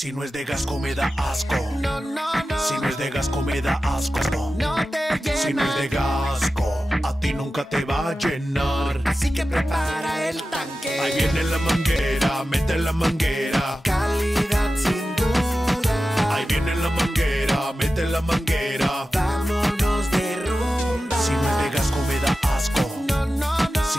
Si no es de gasco me da asco. No, no, no. Si no es de gasco me da asco. No te llena. Si no es de gasco, a ti nunca te va a llenar. Así que prepara el tanque. Ahí viene la manguera, mete la manguera. Calidad sin duda. Ahí viene la manguera, mete la manguera. Vámonos de rumba. Si no es de gasco me da asco. No, no, no. Si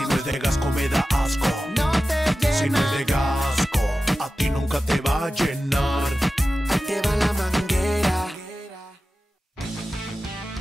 no es de gasco me da asco.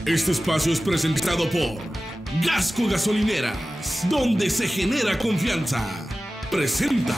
Este espacio es presentado por Gasco Gasolineras, donde se genera confianza. Presenta.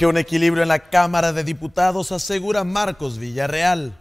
Urge un equilibrio en la Cámara de Diputados, asegura Marcos Villarreal.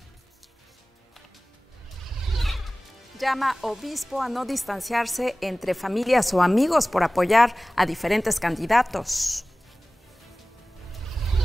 Llama obispo a no distanciarse entre familias o amigos por apoyar a diferentes candidatos.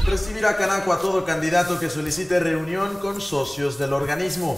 Recibirá Canaco a todo candidato que solicite reunión con socios del organismo.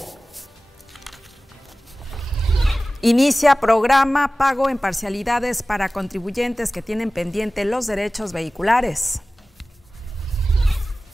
Inicia programa pago en parcialidades para contribuyentes que tienen pendiente los derechos vehiculares.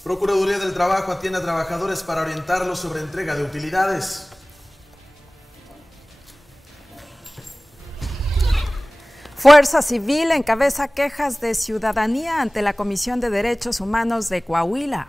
Procuraduría del Trabajo atiende a trabajadores para orientarlos sobre entrega de utilidades. Fuerza Civil encabeza quejas de ciudadanía ante la Comisión de Derechos Humanos de Coahuila.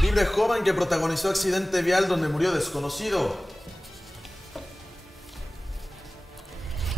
Libre joven que protagonizó accidente vial donde murió desconocido.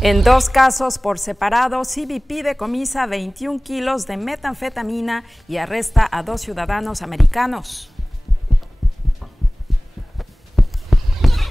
En dos casos por separado, CBP decomisa 21 kilos de metanfetamina y arresta a dos ciudadanos americanos.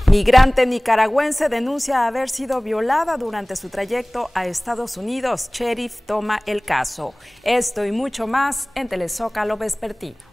Migrante nicaragüense denuncia haber sido violada durante su trayecto a Estados Unidos. Sheriff toma el caso. Esto y mucho más en Telezócalo Vespertino.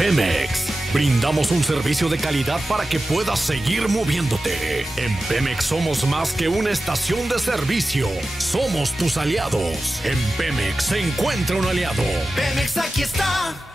Pemex, brindamos un servicio de calidad para que puedas seguir moviéndote. En Pemex somos más que una estación de servicio, somos tus aliados. En Pemex se encuentra un aliado. Pemex aquí está.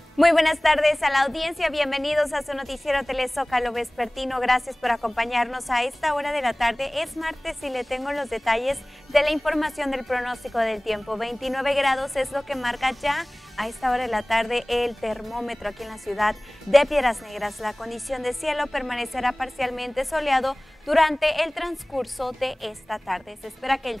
Muy buenas tardes a la audiencia, bienvenidos a su noticiero Telezócalo Vespertino. Gracias por acompañarnos a esta hora de la tarde. Es martes y le tengo los detalles de la información del pronóstico del tiempo. 29 grados es lo que marca ya a esta hora de la tarde el termómetro aquí en la ciudad de Piedras Negras. La condición de cielo permanecerá parcialmente soleado durante el transcurso de esta tarde. Se espera que el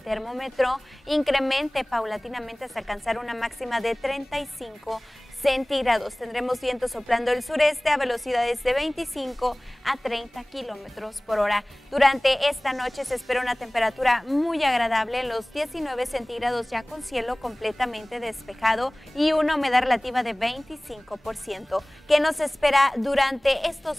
termómetro incremente paulatinamente hasta alcanzar una máxima de 35 centígrados. Tendremos viento soplando el sureste a velocidades de 25 a 30 kilómetros por hora. Durante esta noche se espera una temperatura muy agradable los 19 centígrados ya con cielo completamente despejado y una humedad relativa de 25%. ¿Qué nos espera durante estos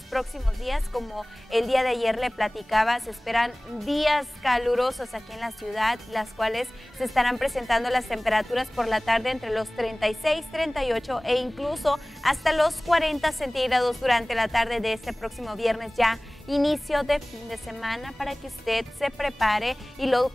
próximos días? Como el día de ayer le platicaba, se esperan días calurosos aquí en la ciudad, las cuales se estarán presentando las temperaturas por la tarde entre los 36, 38 e incluso hasta los 40 centígrados durante la tarde de este próximo viernes ya inicio de fin de semana para que usted se prepare y lo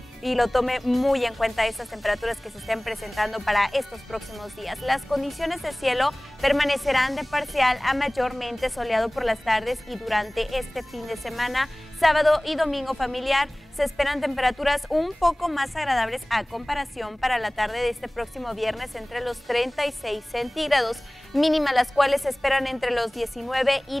y lo tome muy en cuenta estas temperaturas que se estén presentando para estos próximos días. Las condiciones de cielo permanecerán de parcial a mayormente soleado por las tardes y durante este fin de semana, sábado y domingo familiar, se esperan temperaturas un poco más agradables a comparación para la tarde de este próximo viernes entre los 36 centígrados, mínima las cuales se esperan entre los 19 y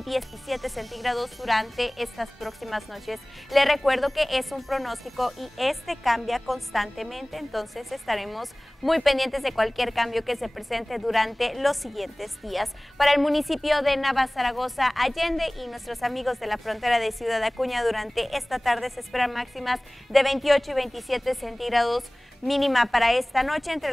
17 centígrados durante estas próximas noches. Le recuerdo que es un pronóstico y este cambia constantemente, entonces estaremos muy pendientes de cualquier cambio que se presente durante los siguientes días. Para el municipio de Nava Zaragoza, Allende y nuestros amigos de la frontera de Ciudad Acuña durante esta tarde se esperan máximas de 28 y 27 centígrados mínima para esta noche entre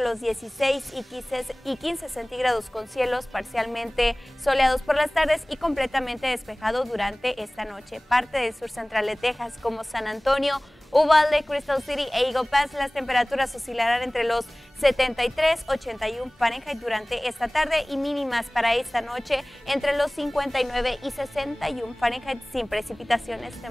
los 16 y 15, y 15 centígrados con cielos parcialmente soleados por las tardes y completamente despejado durante esta noche. Parte del sur central de Texas como San Antonio, Uvalde, Crystal City e Eagle Pass, las temperaturas oscilarán entre los 73, 81 Fahrenheit durante esta tarde y mínimas para esta noche entre los 59 y 61 Fahrenheit sin precipitaciones de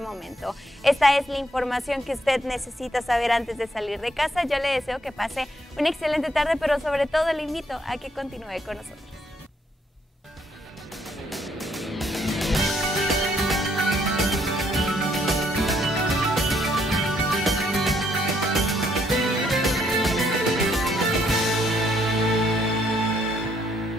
momento. Esta es la información que usted necesita saber antes de salir de casa. Yo le deseo que pase una excelente tarde, pero sobre todo le invito a que continúe con nosotros.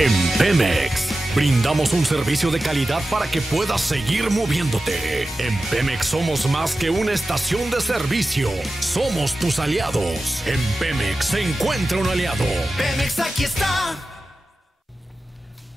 En Pemex, brindamos un servicio de calidad para que puedas seguir moviéndote. En Pemex somos más que una estación de servicio, somos tus aliados. En Pemex se encuentra un aliado. Pemex aquí está.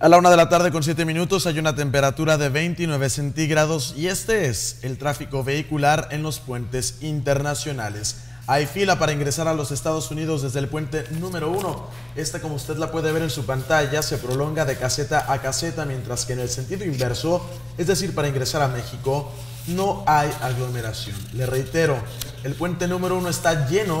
A la una de la tarde con siete minutos hay una temperatura de 29 centígrados y este es el tráfico vehicular en los puentes internacionales. Hay fila para ingresar a los Estados Unidos desde el puente número uno. Esta, como usted la puede ver en su pantalla, se prolonga de caseta a caseta, mientras que en el sentido inverso, es decir, para ingresar a México, no hay aglomeración. Le reitero, el puente número uno está lleno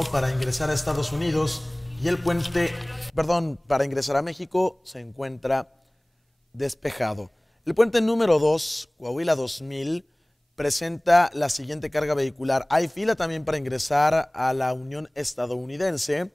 para ingresar a Estados Unidos y el puente, perdón, para ingresar a México se encuentra despejado. El puente número 2, Coahuila 2000, presenta la siguiente carga vehicular. Hay fila también para ingresar a la Unión Estadounidense,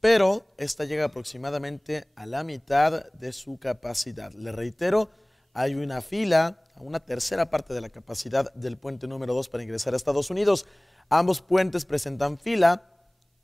pero esta llega aproximadamente a la mitad de su capacidad. Le reitero, hay una fila a una tercera parte de la capacidad del puente número 2 para ingresar a Estados Unidos. Ambos puentes presentan fila,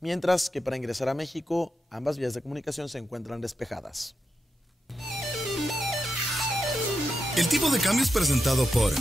mientras que para ingresar a México, ambas vías de comunicación se encuentran despejadas. El tipo de cambio es presentado por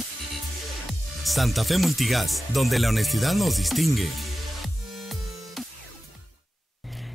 Santa Fe Multigas, donde la honestidad nos distingue.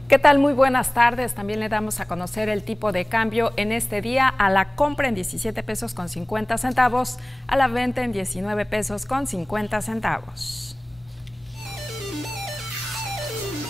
¿Qué tal? Muy buenas tardes. También le damos a conocer el tipo de cambio en este día a la compra en 17 pesos con 50 centavos, a la venta en 19 pesos con 50 centavos.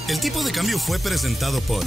El tipo de cambio fue presentado por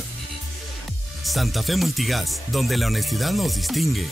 Santa Fe Multigas, donde la honestidad nos distingue.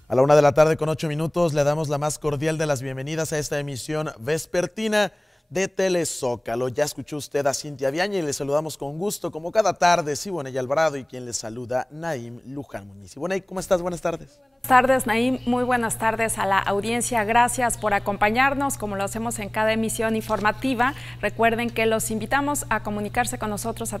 A la una de la tarde con ocho minutos le damos la más cordial de las bienvenidas a esta emisión vespertina de Telezócalo. Ya escuchó usted a Cintia Viaña y le saludamos con gusto, como cada tarde, Siboney Alvarado y quien le saluda, Naim Luján Muñiz. Siboney, ¿cómo estás? Buenas tardes. Buenas tardes, Naim. Muy buenas tardes a la audiencia. Gracias por acompañarnos, como lo hacemos en cada emisión informativa. Recuerden que los invitamos a comunicarse con nosotros a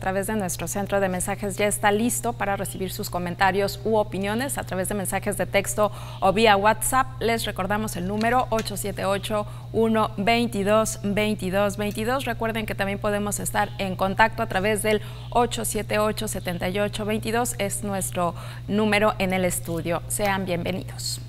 través de nuestro centro de mensajes. Ya está listo para recibir sus comentarios u opiniones a través de mensajes de texto o vía WhatsApp. Les recordamos el número 878 122 2222. Recuerden que también podemos estar en contacto a través del 878 7822. Es nuestro número en el estudio. Sean bienvenidos bienvenidos.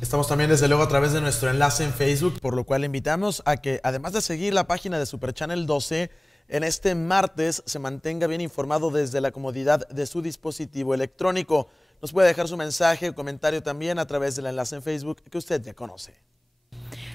Estamos también desde luego a través de nuestro enlace en Facebook, por lo cual invitamos a que además de seguir la página de Super Channel 12, en este martes se mantenga bien informado desde la comodidad de su dispositivo electrónico. Nos puede dejar su mensaje o comentario también a través del enlace en Facebook que usted ya conoce.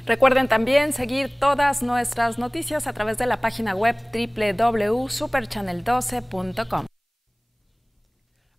Recuerden también seguir todas nuestras noticias a través de la página web www.superchannel12.com.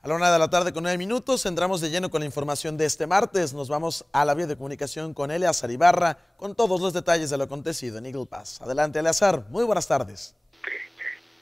A la una de la tarde con nueve minutos entramos de lleno con la información de este martes. Nos vamos a la vía de comunicación con Eleazar Ibarra con todos los detalles de lo acontecido en Eagle Pass. Adelante, Eleazar. Muy buenas tardes.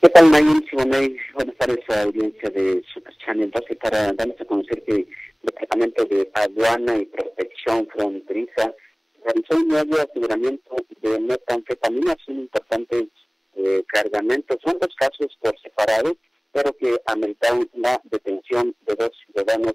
¿Qué tal, Mayim? Buenas tardes a la audiencia de Super Channel 12 para darles a conocer que el Departamento de Aduana y Protección Fronteriza realizó un nuevo aseguramiento de metanfetaminas, un importante eh, cargamento. Son dos casos por separado pero que ameritaron la detención de dos ciudadanos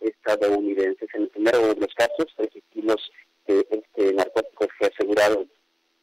estadounidenses. En el primero de los casos, tres kilos de este narcótico fue asegurado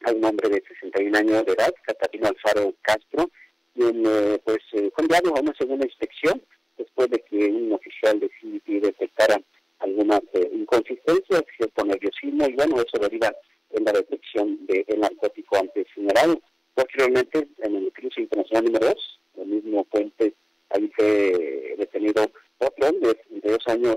a un hombre de 61 años de edad, Catarino Alfaro Castro, quien eh, pues, eh, fue enviado a una segunda inspección después de que un oficial de CBP detectara algunas eh, inconsistencias, cierto nerviosismo y bueno, eso deriva en la detección del de, narcótico antes señalado. Posteriormente, en el cruce internacional número 2, el mismo puente, ahí fue detenido otro hombre de dos años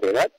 de edad,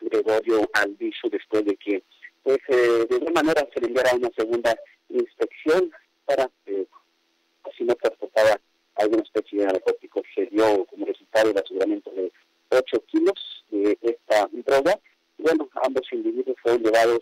Gregorio Alviso, después de que, pues, eh, de alguna manera se le enviara una segunda inspección para eh, si no transportaba alguna especie de narcótico. Se dio como resultado el aseguramiento de 8 kilos de esta droga. Bueno, ambos individuos fueron llevados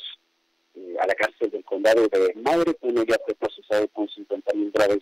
eh, a la cárcel del condado de Madre. Uno ya fue procesado con 50 mil graves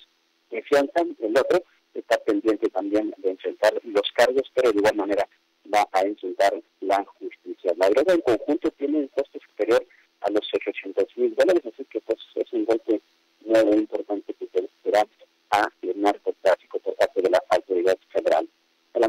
de fianza. El otro está pendiente también de enfrentar los cargos, pero de igual manera va a enfrentar la justicia. La en conjunto tiene un costo superior a los 800 mil dólares, así que pues es un golpe nuevo importante que se será a el narcotráfico por parte de la autoridad federal. A la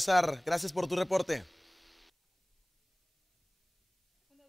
Salazar, gracias por tu reporte.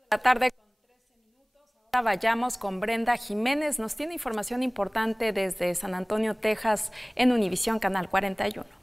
La tarde con 13 minutos. Ahora vayamos con Brenda Jiménez. Nos tiene información importante desde San Antonio, Texas, en Univisión Canal 41.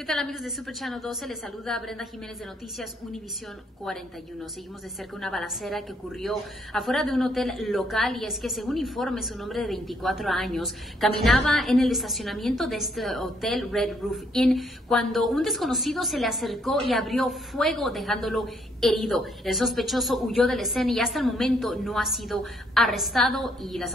¿Qué tal amigos de Super Channel 12? Les saluda Brenda Jiménez de Noticias Univisión 41. Seguimos de cerca una balacera que ocurrió afuera de un hotel local y es que según informes un hombre de 24 años caminaba en el estacionamiento de este hotel Red Roof Inn cuando un desconocido se le acercó y abrió fuego dejándolo herido. El sospechoso huyó de la escena y hasta el momento no ha sido arrestado y las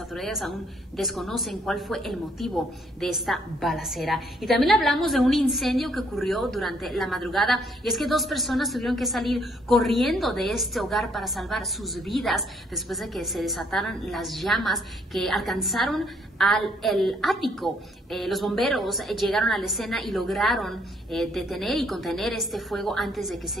autoridades aún desconocen cuál fue el motivo de esta balacera. Y también hablamos de un incendio que ocurrió durante la madrugada y es que dos personas tuvieron que salir corriendo de este hogar para salvar sus vidas después de que se desataran las llamas que alcanzaron al el ático. Eh, los bomberos llegaron a la escena y lograron eh, detener y contener este fuego antes de que se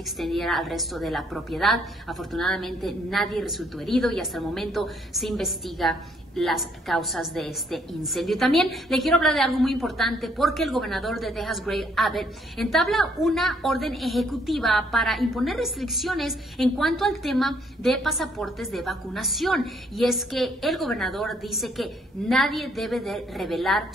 extendiera al resto de la propiedad. Afortunadamente nadie resultó herido y hasta el momento se investiga las causas de este incendio. También le quiero hablar de algo muy importante porque el gobernador de Texas, Greg Abbott, entabla una orden ejecutiva para imponer restricciones en cuanto al tema de pasaportes de vacunación. Y es que el gobernador dice que nadie debe de revelar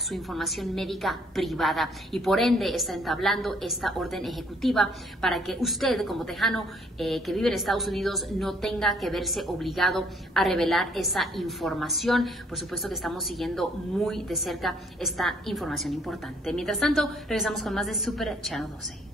su información médica privada y por ende está entablando esta orden ejecutiva para que usted como tejano eh, que vive en Estados Unidos no tenga que verse obligado a revelar esa información por supuesto que estamos siguiendo muy de cerca esta información importante. Mientras tanto, regresamos con más de Super Channel 12.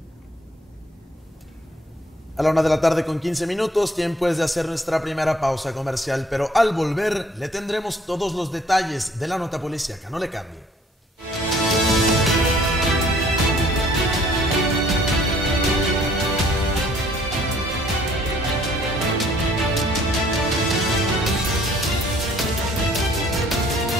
A la una de la tarde con 15 minutos, tiempo es de hacer nuestra primera pausa comercial, pero al volver le tendremos todos los detalles de la nota policíaca. No le cambie.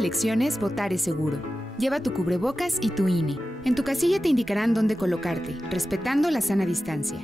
Elecciones votar es seguro. Lleva tu cubrebocas y tu INE. En tu casilla te indicarán dónde colocarte, respetando la sana distancia.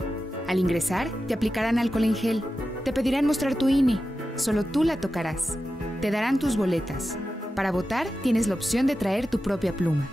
Al ingresar, te aplicarán alcohol en gel. Te pedirán mostrar tu INE. Solo tú la tocarás. Te darán tus boletas. Para votar, tienes la opción de traer tu propia pluma.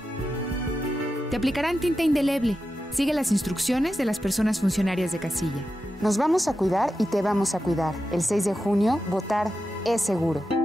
Te aplicarán tinta indeleble. Sigue las instrucciones de las personas funcionarias de casilla. Nos vamos a cuidar y te vamos a cuidar. El 6 de junio, votar es seguro.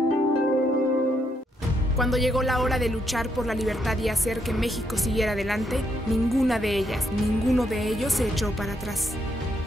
Cuando llegó la hora de luchar por la libertad y hacer que México siguiera adelante, ninguna de ellas, ninguno de ellos se echó para atrás.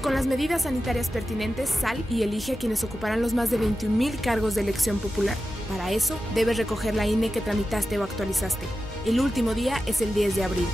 Con las medidas sanitarias pertinentes, sal y elige a quienes ocuparán los más de 21.000 cargos de elección popular. Para eso, debes recoger la INE que tramitaste o actualizaste. El último día es el 10 de abril.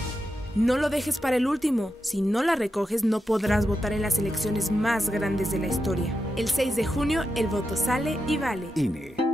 No lo dejes para el último. Si no la recoges, no podrás votar en las elecciones más grandes de la historia. El 6 de junio, el voto sale y vale. INE.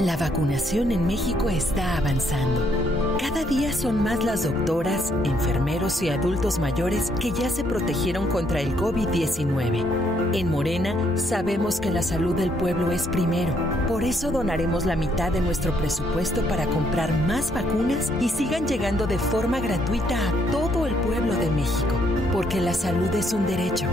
La vacunación en México está avanzando. Cada día son más las doctoras, enfermeros y adultos mayores que ya se protegieron contra el COVID-19. En Morena sabemos que la salud del pueblo es primero. Por eso donaremos la mitad de nuestro presupuesto para comprar más vacunas y sigan llegando de forma gratuita a todo el pueblo de México. Porque la salud es un derecho,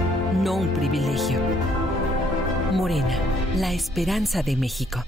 no un privilegio. Morena, la esperanza de México.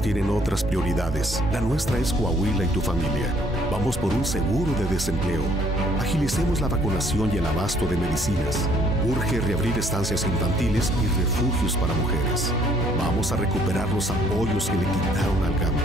Tienen otras prioridades. La nuestra es Coahuila y tu familia. Vamos por un seguro de desempleo. Agilicemos la vacunación y el abasto de medicinas. Urge reabrir estancias infantiles y refugios para mujeres. Vamos a recuperar los apoyos que le quitaron al campo.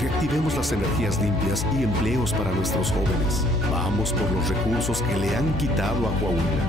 Reactivemos las energías limpias y empleos para nuestros jóvenes. Vamos por los recursos que le han quitado a Coahuila.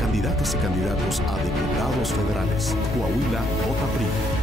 Candidatas y candidatos a diputados federales. Coahuila, vota.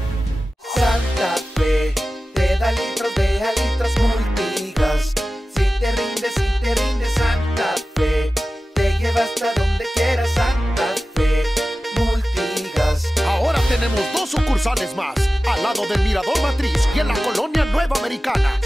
Ghana.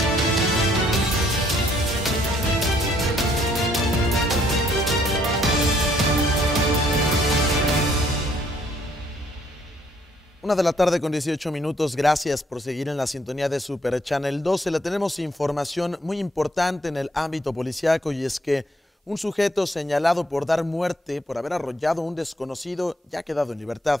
Una de la tarde con 18 minutos. Gracias por seguir en la sintonía de Super Channel 12. Le tenemos información muy importante en el ámbito policiaco y es que un sujeto señalado por dar muerte por haber arrollado a un desconocido ya ha quedado en libertad.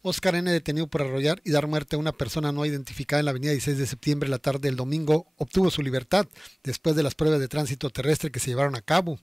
Oscar N., detenido por arrollar y dar muerte a una persona no identificada en la avenida 16 de septiembre, la tarde del domingo, obtuvo su libertad después de las pruebas de tránsito terrestre que se llevaron a cabo.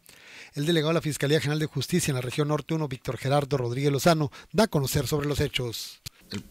El delegado de la Fiscalía General de Justicia en la región norte 1, Víctor Gerardo Rodríguez Lozano, da a conocer sobre los hechos.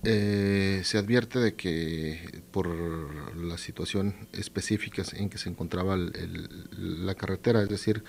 Eh, se advierte de que por la situación específica en que se encontraba la carretera, es decir,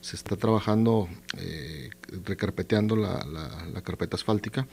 se está trabajando, eh, recarpeteando la, carpeta asfáltica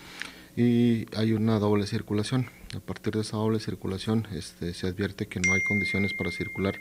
y hay una doble circulación. A partir de esa doble circulación este, se advierte que no hay condiciones para circular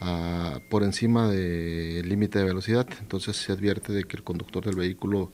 ah, por encima del límite de velocidad, entonces se advierte de que el conductor del vehículo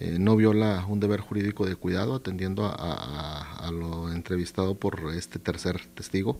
eh, no viola un deber jurídico de cuidado atendiendo a, lo entrevistado por este tercer testigo.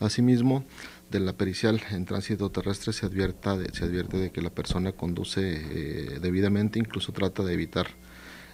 Asimismo, de la pericial en tránsito terrestre se, advierta se advierte de que la persona conduce eh, debidamente, incluso trata de evitar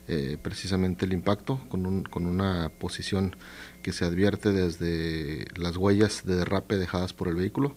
eh, precisamente el impacto con, con una posición que se advierte desde las huellas de derrape dejadas por el vehículo.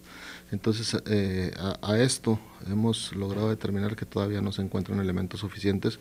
Entonces, a, esto hemos logrado determinar que todavía no se encuentran elementos suficientes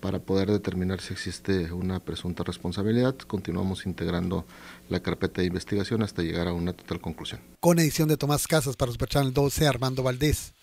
para poder determinar si existe una presunta responsabilidad. Continuamos integrando la carpeta de investigación hasta llegar a una total conclusión. Con edición de Tomás Casas para Super Channel 12, Armando Valdés.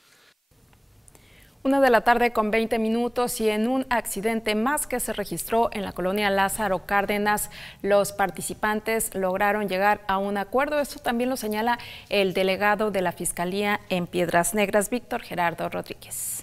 Una de la tarde con 20 minutos y en un accidente más que se registró en la colonia Lázaro Cárdenas, los participantes lograron llegar a un acuerdo. Esto también lo señala el delegado de la Fiscalía en Piedras Negras, Víctor Gerardo Rodríguez.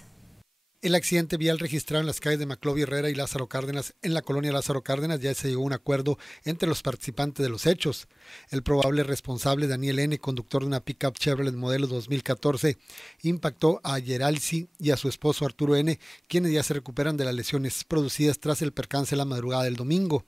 El accidente vial registrado en las calles de Maclovio Herrera y Lázaro Cárdenas en la colonia Lázaro Cárdenas ya se llegó a un acuerdo entre los participantes de los hechos. El probable responsable Daniel N., conductor de una pickup Chevrolet modelo 2014, impactó a Geralsi y a su esposo Arturo N., quienes ya se recuperan de las lesiones producidas tras el percance la madrugada del domingo.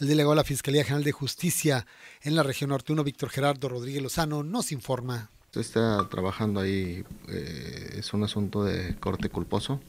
El delegado de la Fiscalía General de Justicia en la región norte Víctor Gerardo Rodríguez Lozano, nos informa. Se está trabajando ahí, eh, es un asunto de corte culposo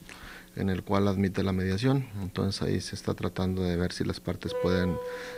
en el cual admite la mediación. Entonces ahí se está tratando de ver si las partes pueden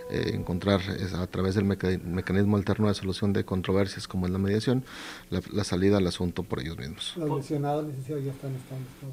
eh, encontrar a través del mecanismo alterno de solución de controversias como es la mediación, la, salida al asunto por ellos mismos. ¿Los lesionados, licenciado, ya están,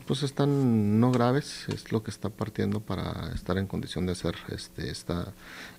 Pues están no graves, es lo que está partiendo para estar en condición de hacer este, esta,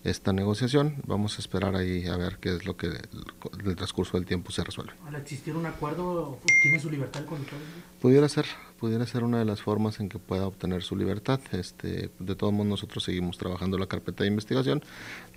esta negociación. Vamos a esperar ahí a ver qué es lo que el transcurso del tiempo se resuelve. Al existir un acuerdo, ¿tiene su libertad el conductor? Pudiera ser, pudiera ser una de las formas en que pueda obtener su libertad. Este, de todos modos, nosotros seguimos trabajando la carpeta de investigación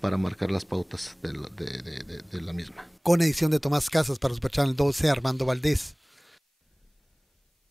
para marcar las pautas de la, de, la misma. Con edición de Tomás Casas para Super Channel 12, Armando Valdés.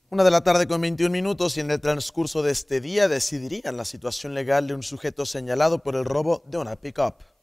Una de la tarde con 21 minutos y en el transcurso de este día decidirían la situación legal de un sujeto señalado por el robo de una pick-up.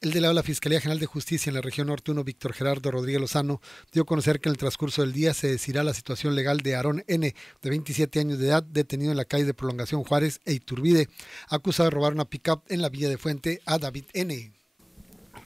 El delegado de la Fiscalía General de Justicia en la región norte 1, Víctor Gerardo Rodríguez Lozano, dio a conocer que en el transcurso del día se decidirá la situación legal de Aarón N., de 27 años de edad, detenido en la calle de Prolongación Juárez e Iturbide, acusado de robar una pickup en la Villa de Fuente a David N.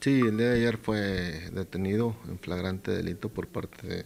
Sí, el día de ayer fue detenido en flagrante delito por parte de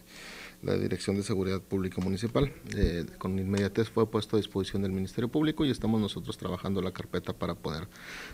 la Dirección de Seguridad Pública Municipal. Eh, con inmediatez fue puesto a disposición del Ministerio Público y estamos nosotros trabajando la carpeta para poder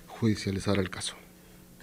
judicializar el caso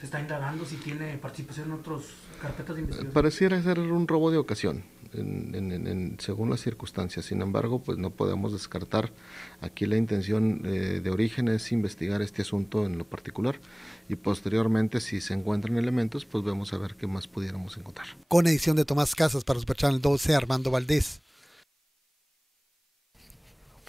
se está indagando si tiene participación en otras carpetas de investigación. Pareciera ser un robo de ocasión, en, según las circunstancias. Sin embargo, pues no podemos descartar. Aquí la intención eh, de origen es investigar este asunto en lo particular y posteriormente, si se encuentran elementos, pues vamos a ver qué más pudiéramos encontrar. Con edición de Tomás Casas para Super Channel 12, Armando Valdés.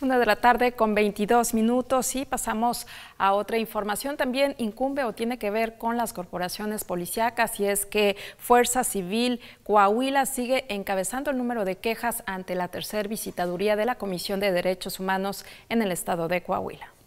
Una de la tarde con 22 minutos y pasamos a otra información. También incumbe o tiene que ver con las corporaciones policíacas y es que Fuerza Civil Coahuila sigue encabezando el número de quejas ante la tercer visitaduría de la Comisión de Derechos Humanos en el estado de Coahuila.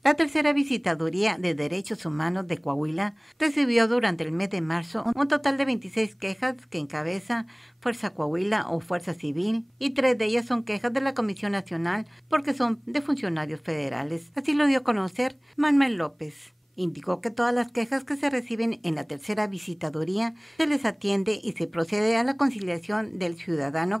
La tercera visitaduría de derechos humanos de Coahuila recibió durante el mes de marzo un total de 26 quejas que encabeza Fuerza Coahuila o Fuerza Civil y tres de ellas son quejas de la Comisión Nacional porque son de funcionarios federales. Así lo dio a conocer Manuel López. Indicó que todas las quejas que se reciben en la tercera visitaduría se les atiende y se procede a la conciliación del ciudadano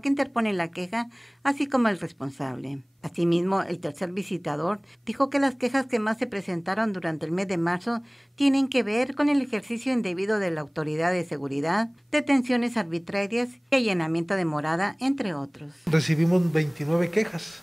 que interpone la queja, así como el responsable. Asimismo, el tercer visitador dijo que las quejas que más se presentaron durante el mes de marzo tienen que ver con el ejercicio indebido de la autoridad de seguridad, detenciones arbitrarias y allanamiento de morada, entre otros. Recibimos 29 quejas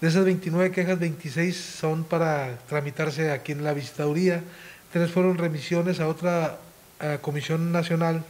de esas 29 quejas, 26 son para tramitarse aquí en la visitaduría, tres fueron remisiones a otra comisión nacional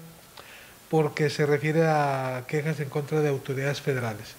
porque se refiere a quejas en contra de autoridades federales.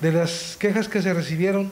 De las quejas que se recibieron,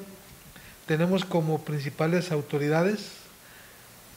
tenemos como principales autoridades,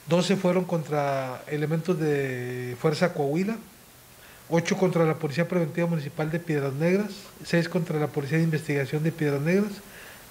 12 fueron contra elementos de Fuerza Coahuila, 8 contra la Policía Preventiva Municipal de Piedras Negras, 6 contra la Policía de Investigación de Piedras Negras,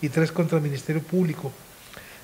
y tres contra el Ministerio Público.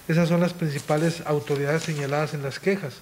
Esas son las principales autoridades señaladas en las quejas.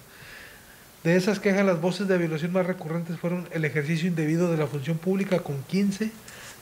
De esas quejas, las voces de violación más recurrentes fueron el ejercicio indebido de la función pública con 15,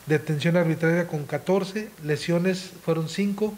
detención arbitraria con 14, lesiones fueron 5,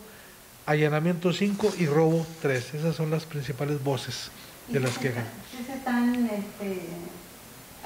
allanamiento 5 y robo 3. Esas son las principales voces de las quejas. Este,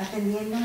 atendiendo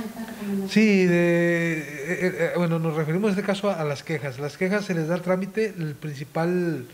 Sí, de, eh, eh, eh, bueno, nos referimos en este caso a, las quejas. Las quejas se les da el trámite, el principal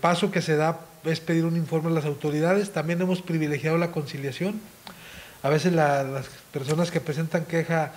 paso que se da es pedir un informe a las autoridades. También hemos privilegiado la conciliación. A veces las personas que presentan queja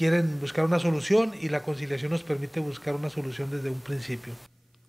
quieren buscar una solución y la conciliación nos permite buscar una solución desde un principio.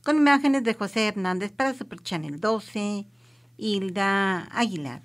Con imágenes de José Hernández para Super Channel 12, Hilda Aguilar.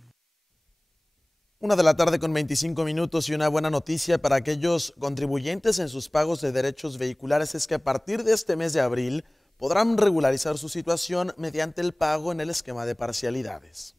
Una de la tarde con 25 minutos y una buena noticia para aquellos contribuyentes en sus pagos de derechos vehiculares es que a partir de este mes de abril podrán regularizar su situación mediante el pago en el esquema de parcialidades.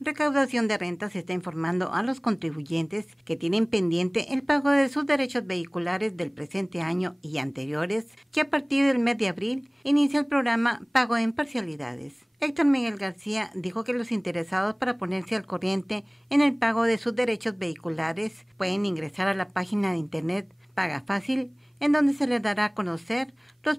Recaudación de Rentas está informando a los contribuyentes que tienen pendiente el pago de sus derechos vehiculares del presente año y anteriores, que a partir del mes de abril inicia el programa Pago en Parcialidades. Héctor Miguel García dijo que los interesados para ponerse al corriente en el pago de sus derechos vehiculares pueden ingresar a la página de internet Paga Fácil, en donde se les dará a conocer los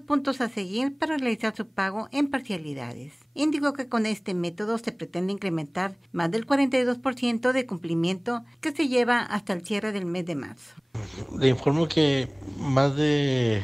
puntos a seguir para realizar su pago en parcialidades. Indicó que con este método se pretende incrementar más del 42% de cumplimiento que se lleva hasta el cierre del mes de marzo. Le informo que más de,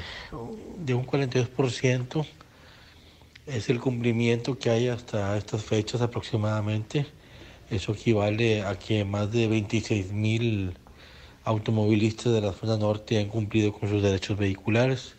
de un 42% es el cumplimiento que hay hasta estas fechas aproximadamente. Eso equivale a que más de 26 mil automovilistas de la zona norte han cumplido con sus derechos vehiculares.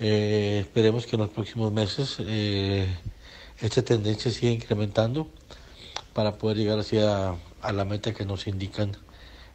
Eh, esperemos que en los próximos meses eh, esta tendencia siga incrementando para poder llegar hacia a la meta que nos indican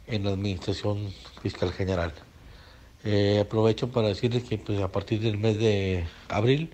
en la Administración Fiscal General. Eh, aprovecho para decirles que pues, a partir del mes de abril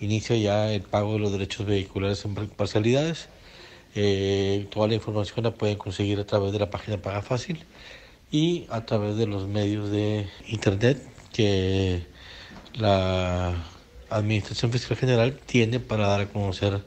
inicia ya el pago de los derechos vehiculares en parcialidades. toda la información la pueden conseguir a través de la página Paga Fácil y a través de los medios de Internet que la Administración Fiscal General tiene para dar a conocer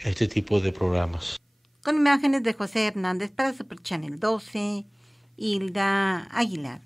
este tipo de programas. Con imágenes de José Hernández para Super Channel 12, Hilda Aguilar.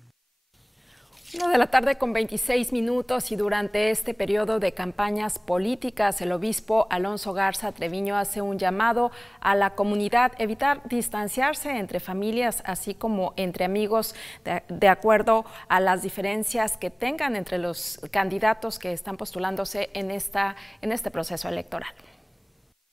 Una de la tarde con 26 minutos y durante este periodo de campañas políticas, el obispo Alonso Garza Treviño hace un llamado a la comunidad evitar distanciarse entre familias, así como entre amigos, de, de acuerdo a las diferencias que tengan entre los candidatos que están postulándose en, esta, en este proceso electoral.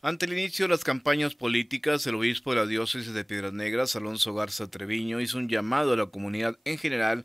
Ante el inicio de las campañas políticas, el obispo de la diócesis de Piedras Negras, Alonso Garza Treviño, hizo un llamado a la comunidad en general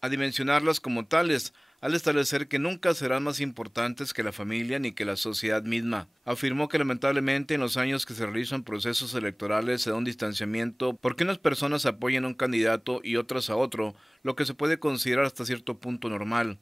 a dimensionarlas como tales, al establecer que nunca serán más importantes que la familia ni que la sociedad misma. Afirmó que lamentablemente en los años que se realizan procesos electorales se da un distanciamiento porque unas personas apoyan a un candidato y otras a otro, lo que se puede considerar hasta cierto punto normal.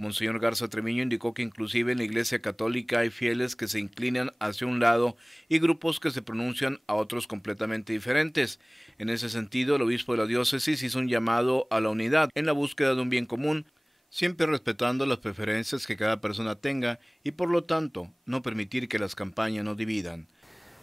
Monseñor Garza Tremiño indicó que inclusive en la Iglesia Católica hay fieles que se inclinan hacia un lado y grupos que se pronuncian a otros completamente diferentes. En ese sentido, el obispo de la diócesis hizo un llamado a la unidad en la búsqueda de un bien común, siempre respetando las preferencias que cada persona tenga y por lo tanto no permitir que las campañas nos dividan.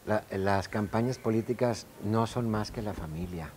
La, las campañas políticas no son más que la familia,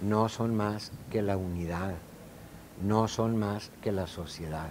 no son más que la unidad no son más que la sociedad.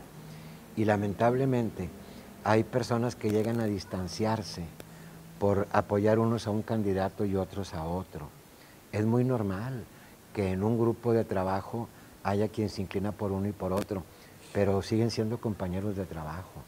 Y lamentablemente hay personas que llegan a distanciarse por apoyar unos a un candidato y otros a otro. Es muy normal que en un grupo de trabajo haya quien se inclina por uno y por otro, pero siguen siendo compañeros de trabajo.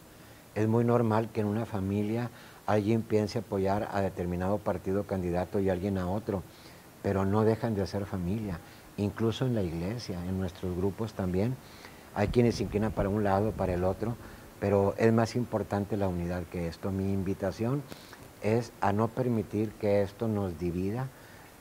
Es muy normal que en una familia alguien piense apoyar a determinado partido candidato y alguien a otro, pero no dejan de ser familia incluso en la iglesia, en nuestros grupos también. Hay quienes se inclinan para un lado, para el otro, pero es más importante la unidad que esto. Mi invitación es a no permitir que esto nos divida,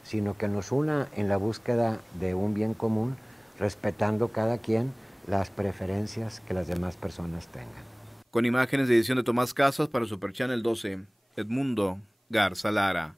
sino que nos una en la búsqueda de un bien común, respetando cada quien las preferencias que las demás personas tengan. Con imágenes de edición de Tomás Casas para Super Channel 12, Edmundo Garza Lara.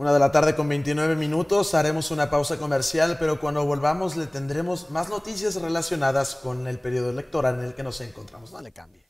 Una de la tarde con 29 minutos, haremos una pausa comercial, pero cuando volvamos le tendremos más noticias relacionadas con el periodo electoral en el que nos encontramos. No le cambie.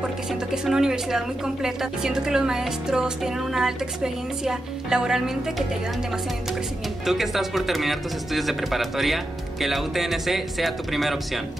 porque siento que es una universidad muy completa y siento que los maestros tienen una alta experiencia laboralmente que te ayudan demasiado en tu crecimiento. Tú que estás por terminar tus estudios de preparatoria, que la UTNC sea tu primera opción.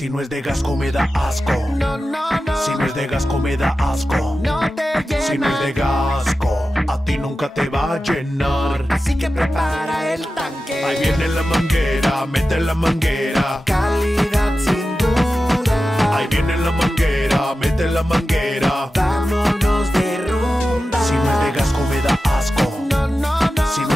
Si no es de gasco me da asco. No, no, no. Si no es de gasco me da asco. No te llena. Si no es de gasco, a ti nunca te va a llenar. Así que prepara el tanque. Ahí viene la manguera, mete la manguera. Calidad sin duda. Ahí viene la manguera, mete la manguera. Vámonos de rumba. Si no es de gasco me da asco. No, no, no. Si no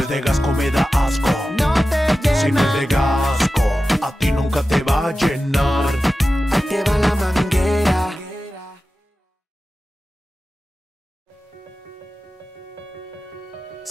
es de gasco me da asco.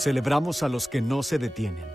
Celebramos a los que no se detienen,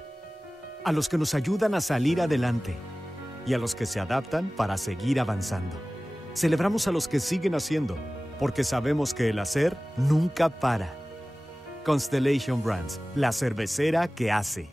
a los que nos ayudan a salir adelante y a los que se adaptan para seguir avanzando. Celebramos a los que siguen haciendo, porque sabemos que el hacer nunca para. Constellation Brands, la cervecera que hace.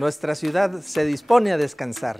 Nuestra ciudad se dispone a descansar.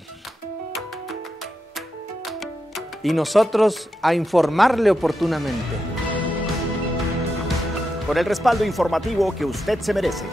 Y nosotros a informarle oportunamente. Con el respaldo informativo que usted se merece.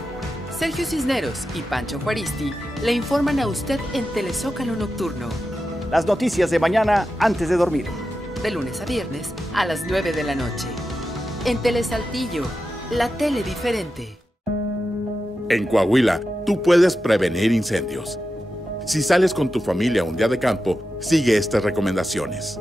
Sergio Cisneros y Pancho Juaristi le informan a usted en Telezócalo Nocturno. Las noticias de mañana antes de dormir. De lunes a viernes a las 9 de la noche. En Telesaltillo, la tele diferente. En Coahuila, tú puedes prevenir incendios. Si sales con tu familia un día de campo, sigue estas recomendaciones.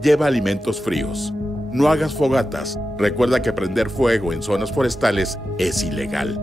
Lleva alimentos fríos. No hagas fogatas. Recuerda que prender fuego en zonas forestales es ilegal.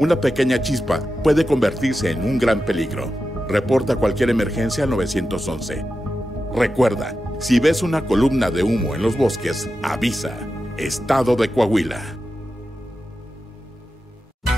Una pequeña chispa puede convertirse en un gran peligro. Reporta cualquier emergencia al 911. Recuerda, si ves una columna de humo en los bosques, avisa. Estado de Coahuila.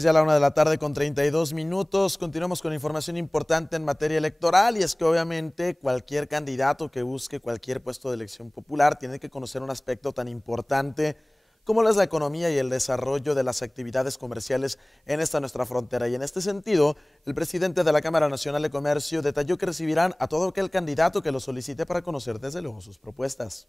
Es ya la una de la tarde con 32 minutos. Continuamos con información importante en materia electoral y es que obviamente cualquier candidato que busque cualquier puesto de elección popular tiene que conocer un aspecto tan importante como es la economía y el desarrollo de las actividades comerciales en esta nuestra frontera. Y en este sentido, el presidente de la Cámara Nacional de Comercio detalló que recibirán a todo aquel candidato que lo solicite para conocer desde luego sus propuestas.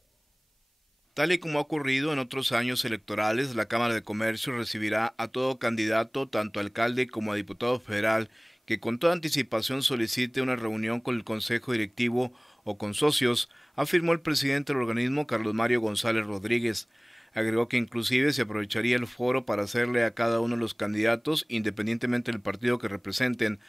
Tal y como ha ocurrido en otros años electorales, la Cámara de Comercio recibirá a todo candidato, tanto alcalde como a diputado federal, que con toda anticipación solicite una reunión con el Consejo Directivo o con socios, afirmó el presidente del organismo Carlos Mario González Rodríguez. Agregó que inclusive se aprovecharía el foro para hacerle a cada uno de los candidatos, independientemente del partido que representen,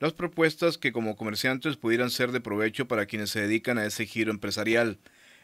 las propuestas que como comerciantes pudieran ser de provecho para quienes se dedican a ese giro empresarial.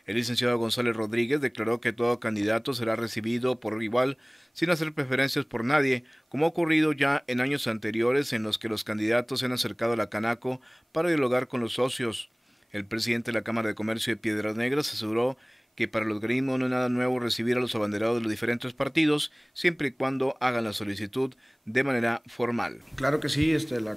El licenciado González Rodríguez declaró que todo candidato será recibido por igual sin hacer preferencias por nadie, como ha ocurrido ya en años anteriores en los que los candidatos se han acercado a la Canaco para dialogar con los socios. El presidente de la Cámara de Comercio de Piedras Negras aseguró que para los organismos no es nada nuevo recibir a los abanderados de los diferentes partidos, siempre y cuando hagan la solicitud de manera formal. Claro que sí, este, la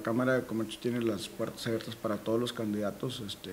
Cámara de Comercio tiene las puertas abiertas para todos los candidatos este,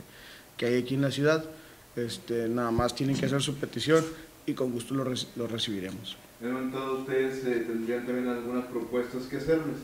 que hay aquí en la ciudad. Este, nada más tienen que hacer su petición y con gusto lo, lo recibiremos. ¿En ustedes eh, tendrían también algunas propuestas que hacerles?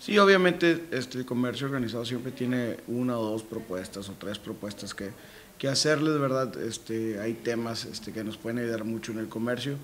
Sí, obviamente este, el comercio organizado siempre tiene una o dos propuestas o tres propuestas que, que hacerles, ¿verdad? Este, hay temas este, que nos pueden ayudar mucho en el comercio,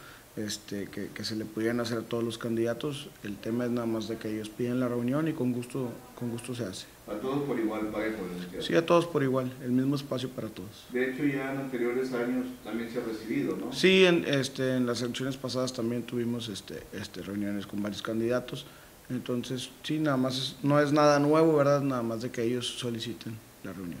este, que, que, se le pudieran hacer a todos los candidatos. El tema es nada más de que ellos piden la reunión y con gusto, con gusto se hace. ¿A todos por igual parejo? Sí, a todos por igual, el mismo espacio para todos. De hecho, ya en anteriores años también se ha recibido, ¿no? Sí, en, este, en las elecciones pasadas también tuvimos este, este, reuniones con varios candidatos. Entonces, sí, nada más, no es nada nuevo, ¿verdad? Nada más de que ellos soliciten la reunión.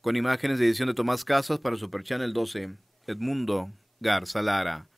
Con imágenes de edición de Tomás Casas para Super Channel 12, Edmundo Garza Lara.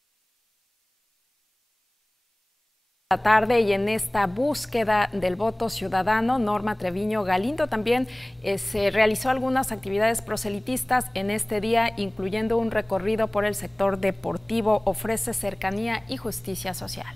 Tarde y en esta búsqueda del voto ciudadano, Norma Treviño Galindo también eh, se realizó algunas actividades proselitistas en este día, incluyendo un recorrido por el sector deportivo, ofrece cercanía y justicia social.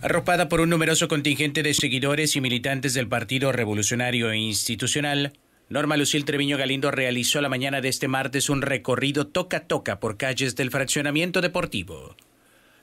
Arropada por un numeroso contingente de seguidores y militantes del Partido Revolucionario e Institucional, Norma Lucil Treviño Galindo realizó la mañana de este martes un recorrido toca-toca por calles del fraccionamiento deportivo.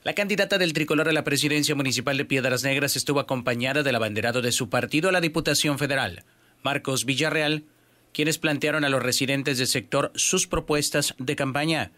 La candidata del tricolor a la presidencia municipal de Piedras Negras estuvo acompañada del abanderado de su partido a la Diputación Federal, Marcos Villarreal, quienes plantearon a los residentes del sector sus propuestas de campaña.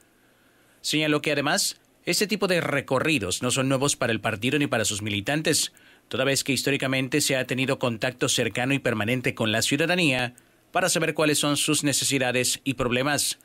Señaló que además, este tipo de recorridos no son nuevos para el partido ni para sus militantes, toda vez que históricamente se ha tenido contacto cercano y permanente con la ciudadanía para saber cuáles son sus necesidades y problemas.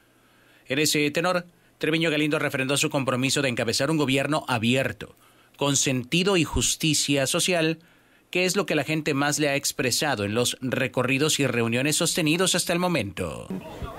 En ese tenor, Treviño Galindo refrendó su compromiso de encabezar un gobierno abierto, con sentido y justicia social, que es lo que la gente más le ha expresado en los recorridos y reuniones sostenidos hasta el momento.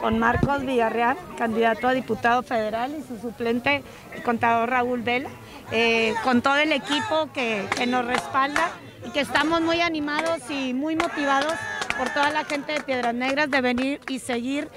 Con Marcos Villarreal, candidato a diputado federal, y su suplente, el contador Raúl Vela, eh, con todo el equipo que, que nos respalda y que estamos muy animados y muy motivados por toda la gente de Piedras Negras de venir y seguir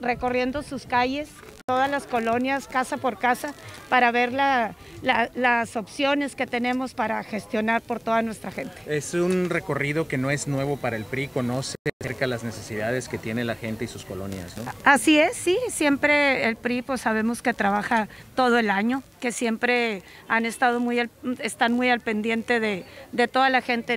recorriendo sus calles, todas las colonias, casa por casa, para ver las opciones que tenemos para gestionar por toda nuestra gente. Es un recorrido que no es nuevo para el PRI, conoce acerca las necesidades que tiene la gente y sus colonias, ¿no? Así es, sí, siempre el PRI pues sabemos que trabaja todo el año, que siempre han estado muy al, están muy al pendiente de, toda la gente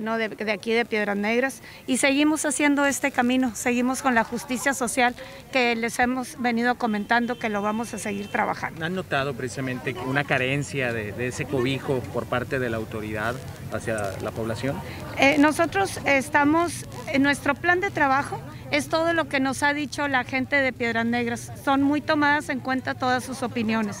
¿no? de, de, aquí de Piedras Negras y seguimos haciendo este camino, seguimos con la justicia social que les hemos venido comentando que lo vamos a seguir trabajando. ¿Han notado precisamente una carencia de, de ese cobijo por parte de la autoridad hacia la población? Eh, nosotros estamos en nuestro plan de trabajo es todo lo que nos ha dicho la gente de Piedras Negras. Son muy tomadas en cuenta todas sus opiniones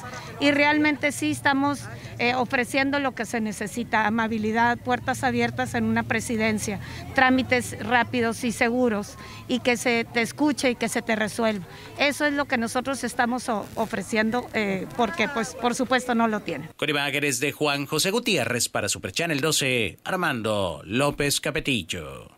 y realmente sí estamos eh, ofreciendo lo que se necesita, amabilidad, puertas abiertas en una presidencia, trámites rápidos y seguros y que se te escuche y que se te resuelva. Eso es lo que nosotros estamos ofreciendo eh, porque pues por supuesto no lo tienen. Con imágenes de Juan José Gutiérrez para Super Channel 12, Armando López Capetillo.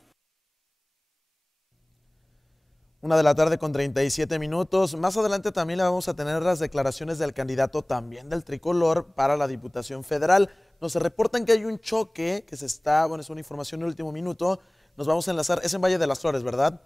Una de la tarde con 37 minutos. Más adelante también le vamos a tener las declaraciones del candidato también del tricolor para la Diputación Federal. Nos reportan que hay un choque que se está, bueno, es una información de último minuto. Nos vamos a enlazar, es en Valle de las Flores, ¿verdad?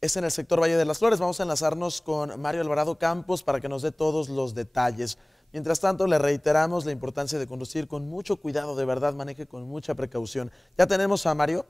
Es en el sector Valle de las Flores. Vamos a enlazarnos con Mario Alvarado Campos para que nos dé todos los detalles. Mientras tanto, le reiteramos la importancia de conducir con mucho cuidado, de verdad, maneje con mucha precaución. Ya tenemos a Mario.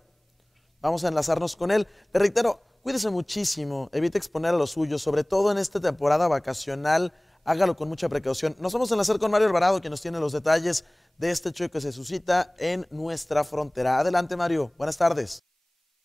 Vamos a enlazarnos con él. Le reitero, Cuídese muchísimo, evite exponer a los suyos, sobre todo en esta temporada vacacional. Hágalo con mucha precaución. Nos vamos a enlazar con Mario Alvarado, quien nos tiene los detalles de este choque que se suscita en nuestra frontera. Adelante, Mario. Buenas tardes.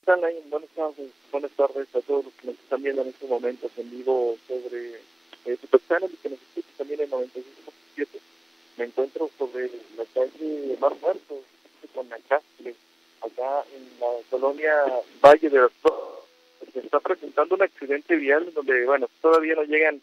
Buenas tardes, buenas tardes a todos los que nos están viendo en estos momentos en vivo sobre eh, Super y que nos escuchan también en 95.7. Me encuentro sobre la calle Mar Muerto, con Acastle, acá en la colonia Valle de las se está presentando un accidente vial donde, bueno, todavía no llegan,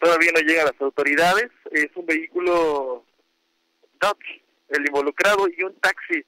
todavía no llegan las autoridades. Es un vehículo Dodge, el involucrado, y un taxi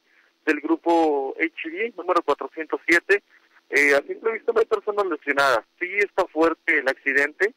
del grupo HB, número 407. Eh, a simple vista no hay personas lesionadas. Sí está fuerte el accidente,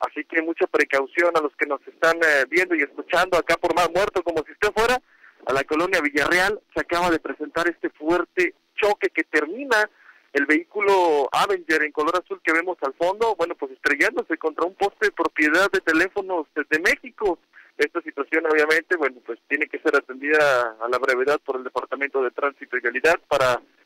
así que mucha precaución a los que nos están eh, viendo y escuchando acá por más muerto, como si usted fuera a la colonia Villarreal. Se acaba de presentar este fuerte choque que termina el vehículo Avenger en color azul que vemos al fondo, bueno, pues estrellándose contra un poste de propiedad de teléfonos desde México. Esta situación obviamente, bueno, pues tiene que ser atendida a la brevedad por el Departamento de Tránsito y Calidad para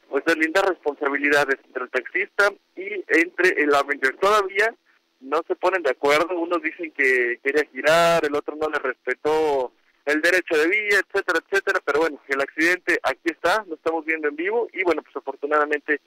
pues deslindar responsabilidades entre el taxista y entre el Avenger. Todavía no se ponen de acuerdo, unos dicen que quería girar, el otro no le respetó el derecho de vía, etcétera, etcétera, pero bueno, el accidente aquí está, lo estamos viendo en vivo y bueno, pues afortunadamente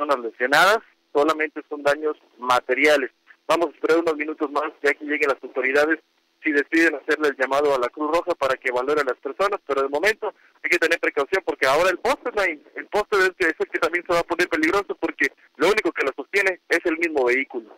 personas lesionadas, solamente son daños materiales. Vamos a esperar unos minutos más ya que lleguen las autoridades si deciden hacerle el llamado a la Cruz Roja para que valore a las personas, pero de momento hay que tener precaución porque ahora el poste, el poste es el que también se va a poner peligroso porque lo único que lo sostiene es el mismo vehículo.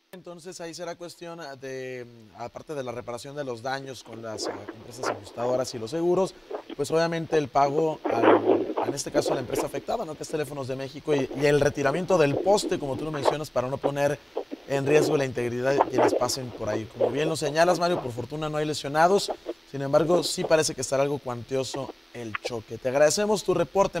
Entonces ahí será cuestión de, aparte de la reparación de los daños con las empresas ajustadoras y los seguros, pues obviamente el pago al en este caso la empresa afectada, ¿no? que es Teléfonos de México, y, el retiramiento del poste, como tú lo mencionas, para no poner en riesgo la integridad de quienes pasen por ahí. Como bien lo señalas, Mario, por fortuna no hay lesionados, sin embargo, sí parece que estará algo cuantioso el choque. Te agradecemos tu reporte,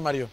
Mario.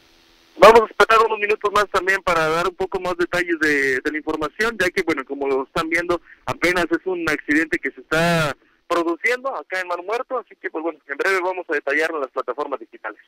Vamos a esperar unos minutos más también para dar un poco más detalles de, de la información, ya que, bueno, como lo están viendo, apenas es un accidente que se está produciendo acá en Mar Muerto, así que, pues bueno, en breve vamos a detallarlo en las plataformas digitales.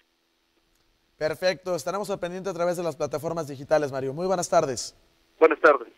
Perfecto, estaremos al pendiente a través de las plataformas digitales, Mario. Muy buenas tardes. Buenas tardes.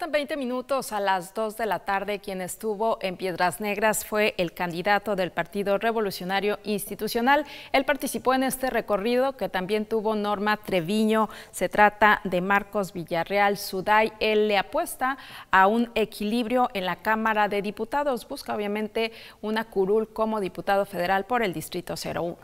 Faltan 20 minutos a las 2 de la tarde. Quien estuvo en Piedras Negras fue el candidato del Partido Revolucionario Institucional. Él participó en este recorrido que también tuvo Norma Treviño. Se trata de Marcos Villarreal Suday. Él le apuesta a un equilibrio en la Cámara de Diputados. Busca obviamente una curul como diputado federal por el Distrito 01.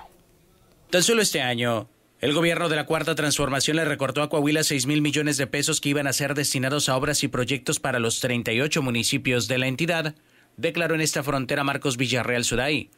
Tan solo este año, el gobierno de la Cuarta Transformación le recortó a Coahuila 6 mil millones de pesos que iban a ser destinados a obras y proyectos para los 38 municipios de la entidad, declaró en esta frontera Marcos Villarreal Suday.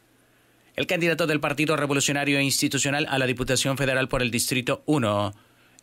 El candidato del Partido Revolucionario Institucional a la Diputación Federal por el Distrito 1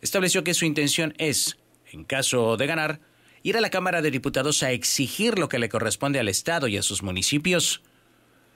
estableció que su intención es, en caso de ganar, ir a la Cámara de Diputados a exigir lo que le corresponde al Estado y a sus municipios.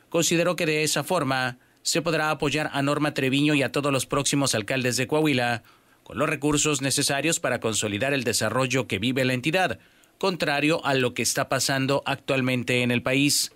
Consideró que de esa forma se podrá apoyar a Norma Treviño y a todos los próximos alcaldes de Coahuila con los recursos necesarios para consolidar el desarrollo que vive la entidad, contrario a lo que está pasando actualmente en el país.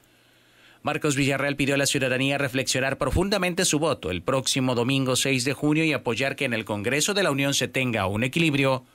Marcos Villarreal pidió a la ciudadanía reflexionar profundamente su voto el próximo domingo 6 de junio y apoyar que en el Congreso de la Unión se tenga un equilibrio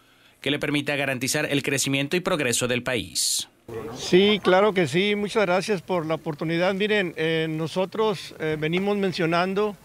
que le permita garantizar el crecimiento y progreso del país. Sí, claro que sí. Muchas gracias por la oportunidad. Miren, eh, nosotros eh, venimos mencionando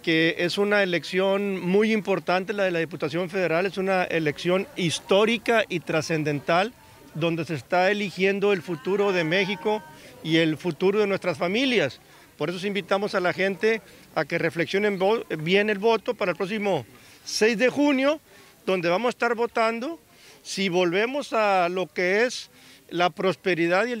que es una elección muy importante la de la Diputación Federal, es una elección histórica y trascendental donde se está eligiendo el futuro de México y el futuro de nuestras familias. Por eso invitamos a la gente a que reflexionen bien el voto para el próximo 6 de junio, donde vamos a estar votando si volvemos a lo que es la prosperidad y el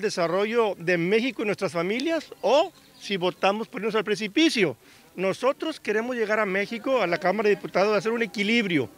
desarrollo de México y nuestras familias o si votamos por irnos al precipicio. Nosotros queremos llegar a México, a la Cámara de Diputados, a hacer un equilibrio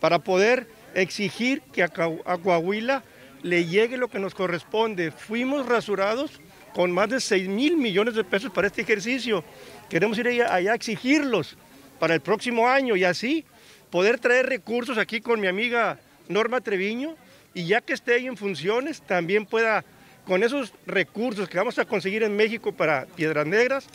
para poder exigir que a, Coahuila le llegue lo que nos corresponde. Fuimos rasurados con más de 6 mil millones de pesos para este ejercicio. Queremos ir allá, a exigirlos para el próximo año y así poder traer recursos aquí con mi amiga Norma Treviño y ya que esté ahí en funciones, también pueda, con esos recursos que vamos a conseguir en México para Piedras Negras,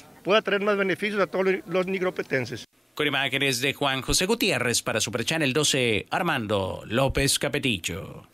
pueda traer más beneficios a todos los nigropetenses. Con imágenes de Juan José Gutiérrez para Super Channel 12, Armando López Capetillo.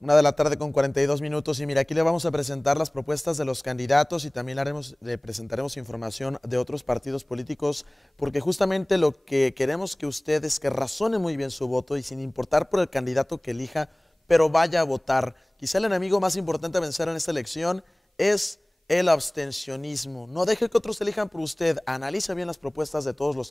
Una de la tarde con 42 minutos y mira, aquí le vamos a presentar las propuestas de los candidatos y también le presentaremos información de otros partidos políticos porque justamente lo que queremos que ustedes que razone muy bien su voto y sin importar por el candidato que elija, pero vaya a votar. Quizá el enemigo más importante a vencer en esta elección es el abstencionismo. No deje que otros elijan por usted. Analice bien las propuestas de todos los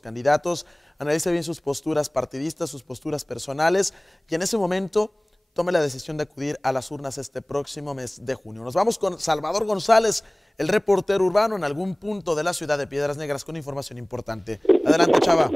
candidatos, analice bien sus posturas partidistas, sus posturas personales y en ese momento tome la decisión de acudir a las urnas este próximo mes de junio. Nos vamos con Salvador González, el reportero urbano en algún punto de la ciudad de Piedras Negras con información importante. Adelante, Chava.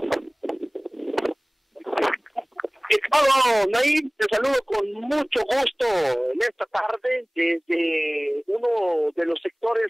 Estimado Naim, te saludo con mucho gusto en esta tarde desde uno de los sectores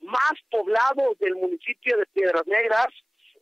más poblados del municipio de Piedras Negras,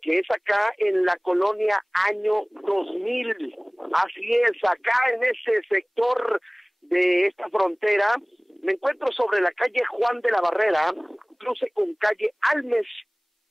que es acá en la colonia Año 2000. Así es, acá en ese sector de esta frontera, me encuentro sobre la calle Juan de la Barrera, cruce con calle Almes,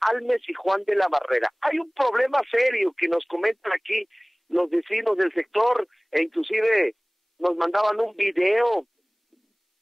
Almes y Juan de la Barrera. Hay un problema serio que nos comentan aquí los vecinos del sector e inclusive nos mandaban un video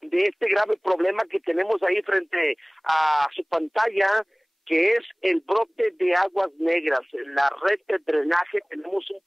de este grave problema que tenemos ahí frente a su pantalla que es el brote de aguas negras. En la red de drenaje tenemos un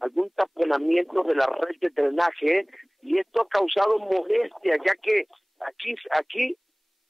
algún taponamiento de la red de drenaje y esto ha causado molestia ya que aquí aquí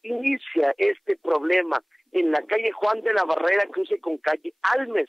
inicia este problema en la calle Juan de la Barrera cruce con calle Almes,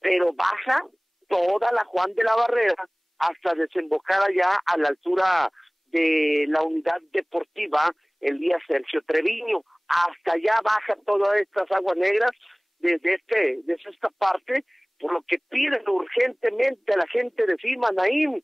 pero baja toda la Juan de la Barrera hasta desembocar allá a la altura de la unidad deportiva el día Sergio Treviño hasta allá baja todas estas aguas negras desde este desde esta parte por lo que piden urgentemente a la gente de Cima Naim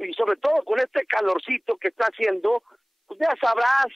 y sobre todo con este calorcito que está haciendo pues ya sabrás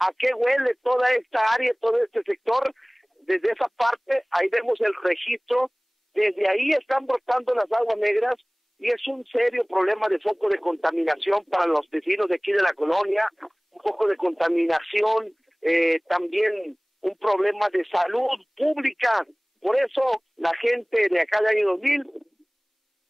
a qué huele toda esta área todo este sector. Desde esa parte ahí vemos el registro desde ahí están brotando las aguas negras y es un serio problema de foco de contaminación para los vecinos de aquí de la colonia, un poco de contaminación eh, también un problema de salud pública. Por eso la gente de acá de año 2000,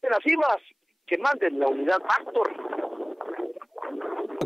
de las IVAs, que manden la unidad Factor.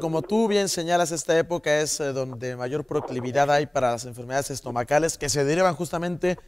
Como tú bien señalas, esta época es eh, donde mayor proclividad hay para las enfermedades estomacales que se derivan justamente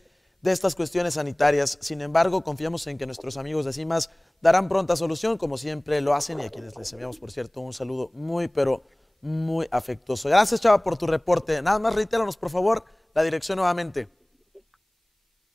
de estas cuestiones sanitarias. Sin embargo, confiamos en que nuestros amigos de CIMAS darán pronta solución, como siempre lo hacen, y a quienes les enviamos, por cierto, un saludo muy, pero muy afectuoso. Gracias, Chava, por tu reporte. Nada más reitéranos, por favor, la dirección nuevamente.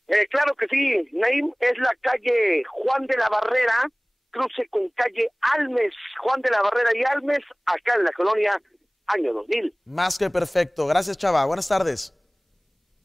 Eh, claro que sí, Naim, es la calle Juan de la Barrera, cruce con calle Almes, Juan de la Barrera y Almes, acá en la colonia Año 2000. Más que perfecto. Gracias, Chava. Buenas tardes.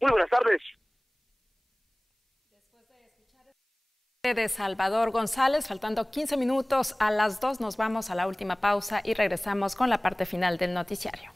Muy buenas tardes. De Salvador González. Faltando 15 minutos a las 2 nos vamos a la última pausa y regresamos con la parte final del noticiario.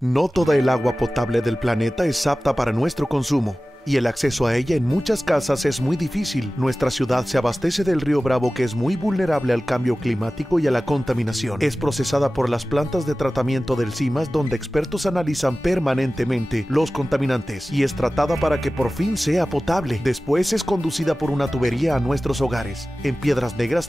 No toda el agua potable del planeta es apta para nuestro consumo y el acceso a ella en muchas casas es muy difícil. Nuestra ciudad se abastece del río Bravo que es muy vulnerable al cambio climático y a la contaminación. Es procesada por las plantas de tratamiento del CIMAS donde expertos analizan permanentemente los contaminantes y es tratada para que por fin sea potable. Después es conducida por una tubería a nuestros hogares. En Piedras Negras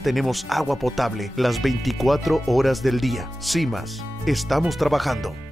tenemos agua potable las 24 horas del día. CIMAS, estamos trabajando.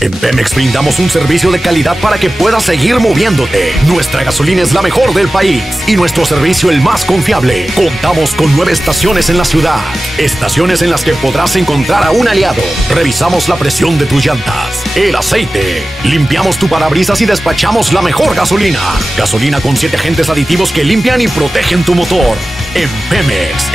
En Pemex brindamos un servicio de calidad para que puedas seguir moviéndote. Nuestra gasolina es la mejor del país y nuestro servicio el más confiable. Contamos con nueve estaciones en la ciudad. Estaciones en las que podrás encontrar a un aliado. Revisamos la presión de tus llantas, el aceite. Limpiamos tu parabrisas y despachamos la mejor gasolina. Gasolina con siete agentes aditivos que limpian y protegen tu motor. En Pemex,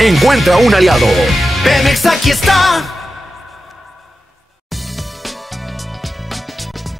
encuentra un aliado. Pemex aquí está.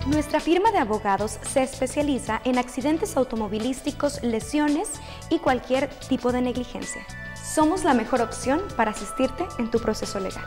Nuestra firma de abogados se especializa en accidentes automovilísticos, lesiones y cualquier tipo de negligencia. Somos la mejor opción para asistirte en tu proceso legal.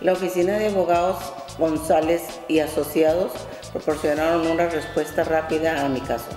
La oficina de abogados González y Asociados proporcionaron una respuesta rápida a mi caso.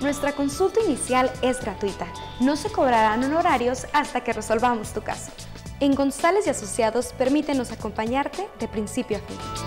Nuestra consulta inicial es gratuita. No se cobrarán honorarios hasta que resolvamos tu caso. En González y Asociados permítenos acompañarte de principio a fin.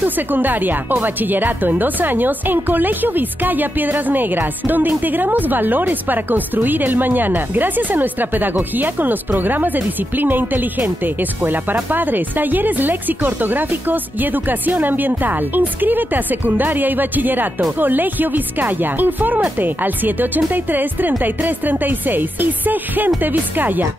Tu secundaria o bachillerato en dos años en Colegio Vizcaya Piedras Negras, donde integramos valores para construir el mañana. Gracias a nuestra pedagogía con los programas de disciplina inteligente, escuela para padres, talleres léxico-ortográficos y educación ambiental. Inscríbete a secundaria y bachillerato. Colegio Vizcaya. Infórmate al 783-3336 y sé gente Vizcaya.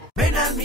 Ven al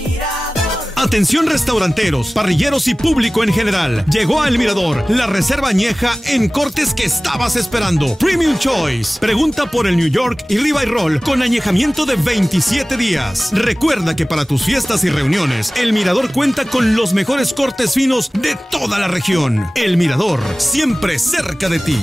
Atención restauranteros, parrilleros y público en general. Llegó a El Mirador, la reserva añeja en cortes que estabas esperando. Premium Choice. Pregunta por el New York y Ribeye Roll con añejamiento de 27 días. Recuerda que para tus fiestas y reuniones, El Mirador cuenta con los mejores cortes finos de toda la región. El Mirador, siempre cerca de ti.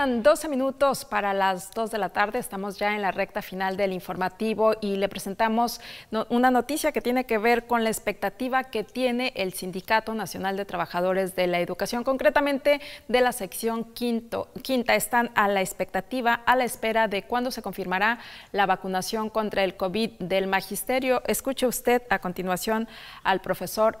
Faltan 12 minutos para las 2 de la tarde. Estamos ya en la recta final del informativo y le presentamos una noticia que tiene que ver con la expectativa que tiene el Sindicato Nacional de Trabajadores de la Educación, concretamente de la sección quinto, quinta. Están a la expectativa, a la espera de cuándo se confirmará la vacunación contra el COVID del magisterio. Escuche usted a continuación al profesor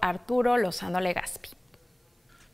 Arturo Lozano Legaspi.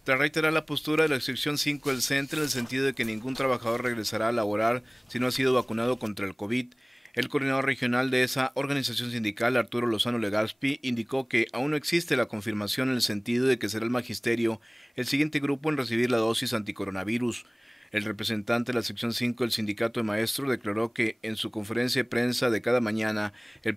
Tras reiterar la postura de la sección 5 del centro en el sentido de que ningún trabajador regresará a laborar si no ha sido vacunado contra el COVID, el coordinador regional de esa organización sindical, Arturo Lozano Legaspi, indicó que aún no existe la confirmación en el sentido de que será el magisterio el siguiente grupo en recibir la dosis anticoronavirus. El representante de la sección 5 del sindicato de maestros declaró que en su conferencia de prensa de cada mañana, el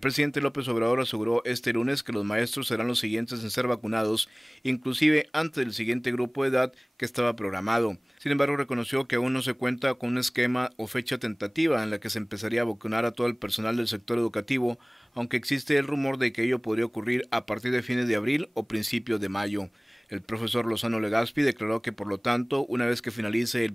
presidente López Obrador aseguró este lunes que los maestros serán los siguientes en ser vacunados, inclusive antes del siguiente grupo de edad que estaba programado. Sin embargo, reconoció que aún no se cuenta con un esquema o fecha tentativa en la que se empezaría a vacunar a todo el personal del sector educativo, aunque existe el rumor de que ello podría ocurrir a partir de fines de abril o principios de mayo. El profesor Lozano Legaspi declaró que, por lo tanto, una vez que finalice el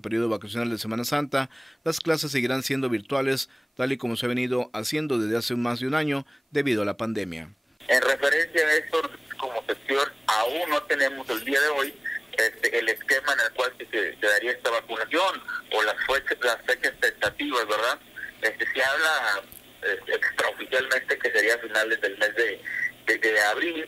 periodo vacacional de Semana Santa, las clases seguirán siendo virtuales, tal y como se ha venido haciendo desde hace más de un año debido a la pandemia. En referencia a esto, como sección, aún no tenemos el día de hoy este, el esquema en el cual se, daría esta vacunación o las fechas, las fechas tentativas, ¿verdad? Este, se habla este, extraoficialmente que sería a finales del mes de, de, abril,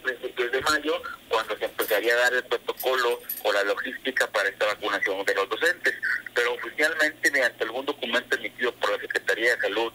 principios de mayo, cuando se empezaría a dar el protocolo o la logística para esta vacunación de los docentes. Pero oficialmente, mediante algún documento emitido por la Secretaría de Salud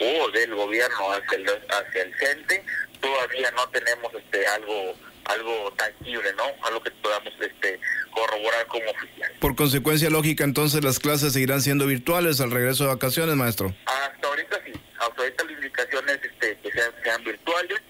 o del gobierno hacia el, hacia el CENTE, todavía no tenemos este algo algo tangible, ¿no? Algo que podamos este, corroborar como oficial. Por consecuencia lógica, entonces las clases seguirán siendo virtuales al regreso de vacaciones, maestro. Hasta ahorita sí. Hasta ahorita las indicaciones este, que sean, sean virtuales.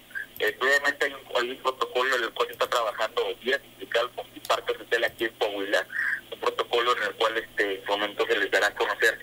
Eh, obviamente hay un, protocolo en el cual se está trabajando vía sindical con partes de aquí en Coahuila, un protocolo en el cual este momento se les dará a conocer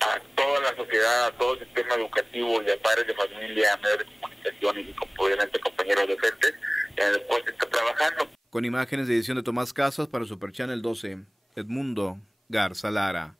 a toda la sociedad, a todo el sistema educativo y a padres de familia, a medios de comunicación y obviamente compañeros docentes, en el cual se está trabajando. Con imágenes de edición de Tomás Casas para Super Channel 12, Edmundo Garza Lara.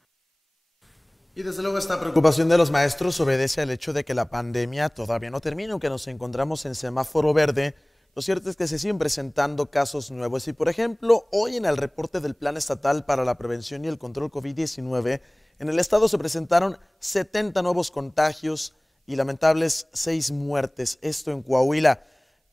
Y desde luego esta preocupación de los maestros obedece al hecho de que la pandemia todavía no termina, aunque nos encontramos en semáforo verde. Lo cierto es que se siguen presentando casos nuevos y, por ejemplo, hoy en el reporte del Plan Estatal para la Prevención y el Control COVID-19, en el estado se presentaron 70 nuevos contagios y lamentables 6 muertes, esto en Coahuila.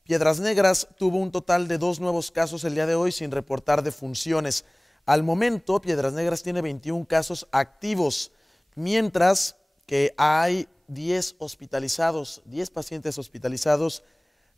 Piedras Negras tuvo un total de dos nuevos casos el día de hoy sin reportar defunciones. Al momento, Piedras Negras tiene 21 casos activos, mientras que hay 10 hospitalizados, 10 pacientes hospitalizados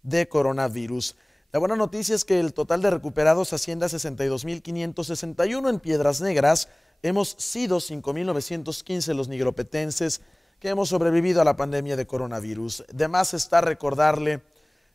de coronavirus. La buena noticia es que el total de recuperados asciende a 62.561 en Piedras Negras. Hemos sido 5.915 los nigropetenses que hemos sobrevivido a la pandemia de coronavirus. De más está recordarle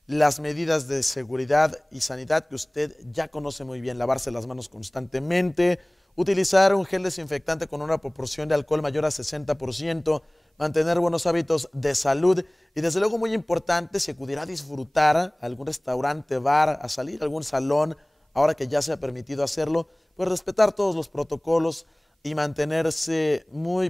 las medidas de seguridad y sanidad que usted ya conoce muy bien, lavarse las manos constantemente, utilizar un gel desinfectante con una proporción de alcohol mayor a 60%, mantener buenos hábitos de salud y desde luego muy importante si acudirá a disfrutar algún restaurante, bar, a salir a algún salón, ahora que ya se ha permitido hacerlo, pues respetar todos los protocolos y mantenerse muy,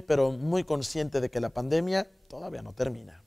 pero muy consciente de que la pandemia todavía no termina.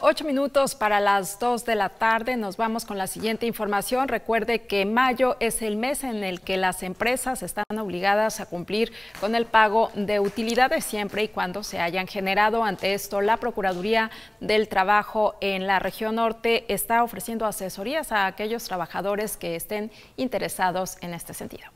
Ocho minutos para las dos de la tarde. Nos vamos con la siguiente información. Recuerde que mayo es el mes en el que las empresas están obligadas a cumplir con el pago de utilidades siempre y cuando se hayan generado. Ante esto, la Procuraduría del Trabajo en la región norte está ofreciendo asesorías a aquellos trabajadores que estén interesados en este sentido.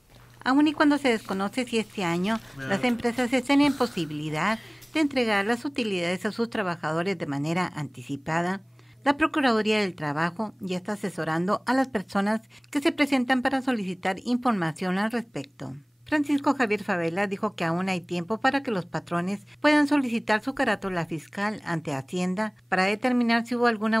Aun y cuando se desconoce si este año las empresas estén en posibilidad de entregar las utilidades a sus trabajadores de manera anticipada, la Procuraduría del Trabajo ya está asesorando a las personas que se presentan para solicitar información al respecto. Francisco Javier Favela dijo que aún hay tiempo para que los patrones puedan solicitar su carátula fiscal ante Hacienda para determinar si hubo alguna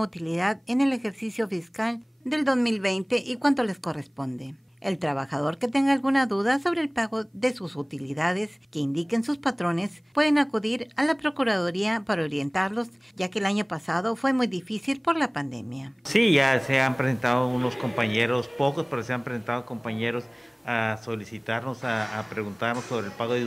utilidad en el ejercicio fiscal del 2020 y cuánto les corresponde. El trabajador que tenga alguna duda sobre el pago de sus utilidades que indiquen sus patrones pueden acudir a la Procuraduría para orientarlos, ya que el año pasado fue muy difícil por la pandemia. Sí, ya se han presentado unos compañeros, pocos, pero se han presentado compañeros a solicitarnos, a, preguntarnos sobre el pago de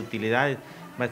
utilidades.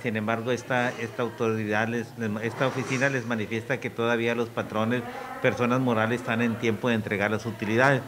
Sin embargo, esta, esta autoridad, esta oficina les manifiesta que todavía los patrones, personas morales, están en tiempo de entregar las utilidades.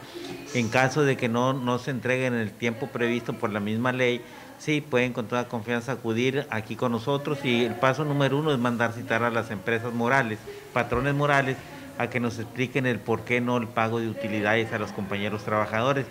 En caso de que no, no se entreguen en el tiempo previsto por la misma ley, sí, pueden con toda confianza acudir aquí con nosotros y el paso número uno es mandar citar a las empresas morales, patrones morales, a que nos expliquen el por qué no el pago de utilidades a los compañeros trabajadores.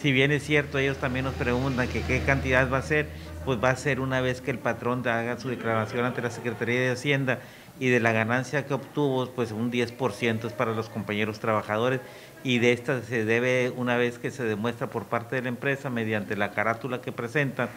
Si bien es cierto, ellos también nos preguntan que qué cantidad va a ser, pues va a ser una vez que el patrón haga su declaración ante la Secretaría de Hacienda y de la ganancia que obtuvo, pues un 10% es para los compañeros trabajadores y de esta se debe, una vez que se demuestra por parte de la empresa mediante la carátula que presentan,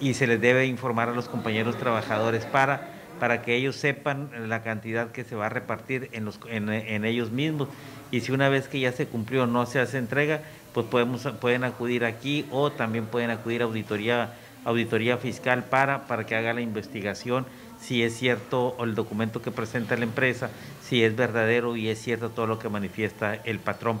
y se les debe informar a los compañeros trabajadores para, para que ellos sepan la cantidad que se va a repartir en, los, en, en ellos mismos. Y si una vez que ya se cumplió no se hace entrega, pues podemos, pueden acudir aquí o también pueden acudir a auditoría auditoría fiscal para, para que haga la investigación si es cierto el documento que presenta la empresa, si es verdadero y es cierto todo lo que manifiesta el patrón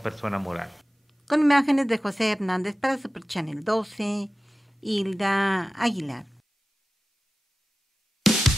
persona moral. Con imágenes de José Hernández para Super Channel 12, Hilda Aguilar.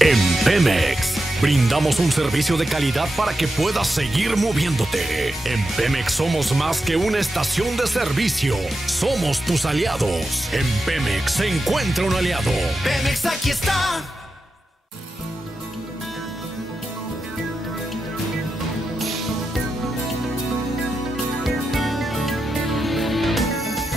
En Pemex, brindamos un servicio de calidad para que puedas seguir moviéndote. En Pemex somos más que una estación de servicio, somos tus aliados. En Pemex se encuentra un aliado. Pemex aquí está.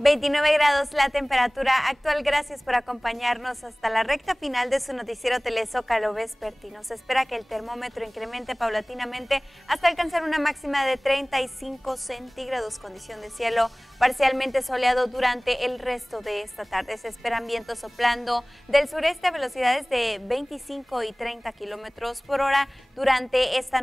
29 grados la temperatura actual. Gracias por acompañarnos hasta la recta final de su noticiero Telezócalo Vespertino. Se espera que el termómetro incremente paulatinamente hasta alcanzar una máxima de 35 centígrados, condición de cielo parcialmente soleado durante el resto de esta tarde. Se esperan vientos soplando del sureste a velocidades de 25 y 30 kilómetros por hora. Durante esta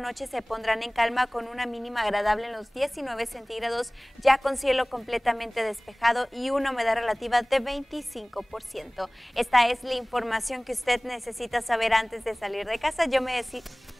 noche se pondrán en calma con una mínima agradable en los 19 centígrados, ya con cielo completamente despejado y una humedad relativa de 25%. Esta es la información que usted necesita saber antes de salir de casa. Yo me,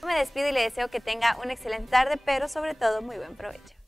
me despido y le deseo que tenga una excelente tarde, pero sobre todo muy buen provecho.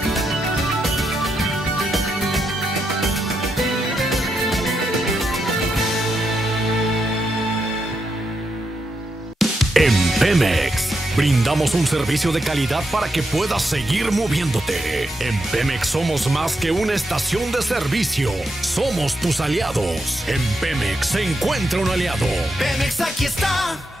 En Pemex, brindamos un servicio de calidad para que puedas seguir moviéndote. En Pemex somos más que una estación de servicio, somos tus aliados. En Pemex se encuentra un aliado. Pemex aquí está.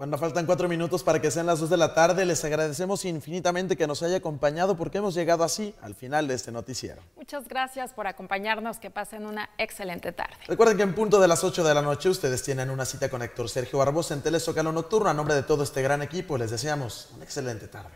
Cuando faltan cuatro minutos para que sean las dos de la tarde, les agradecemos infinitamente que nos haya acompañado porque hemos llegado así al final de este noticiero. Muchas gracias por acompañarnos, que pasen una excelente tarde. Recuerden que en punto de las 8 de la noche ustedes tienen una cita con Héctor Sergio Barbosa en Telezócalo Nocturno. A nombre de todo este gran equipo les deseamos una excelente tarde.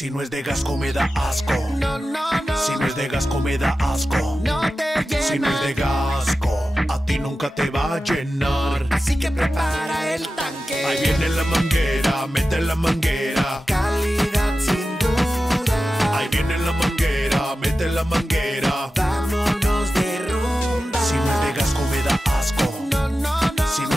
Si no es de gasco me da asco. No, no, no. Si no es de gasco me da asco. No te llena. Si no es de gasco, a ti nunca te va a llenar. Así que prepara el tanque. Ahí viene la manguera, mete la manguera. Calidad sin duda. Ahí viene la manguera, mete la manguera. Vámonos de rumba. Si no es de gasco me da asco. No, no, no. Si no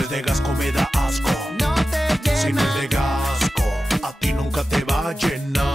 es de gasco me da asco. No te llena. Si no es de gasco, a ti nunca te va a llenar.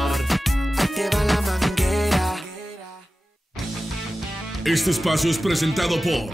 Este espacio es presentado por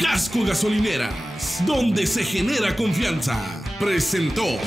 Gasco Gasolineras, donde se genera confianza. Presentó.